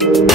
Letting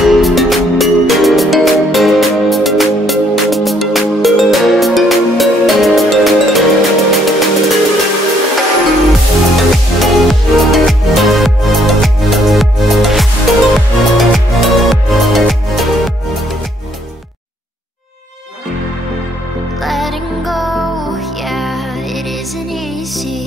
go, yeah, it isn't easy.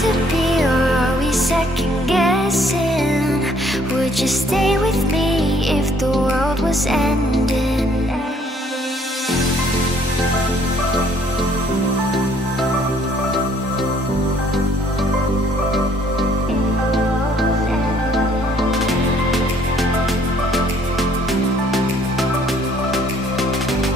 to be or are we second guessing? Would you stay with me if the world was ending?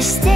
stay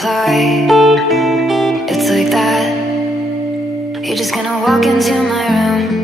reply. It's like that. You're just gonna walk into my room.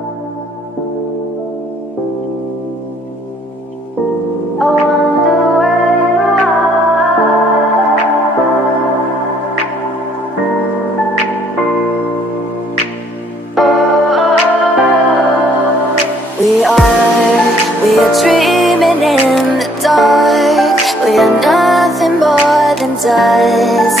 dreaming in the dark. We are nothing more than dust.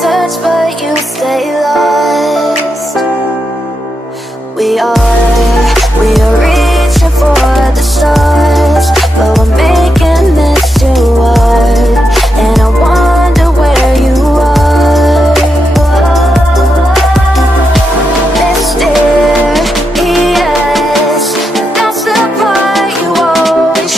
Search but you stay lost. We are, we are reaching for the stars. But we're making this too hard. And I want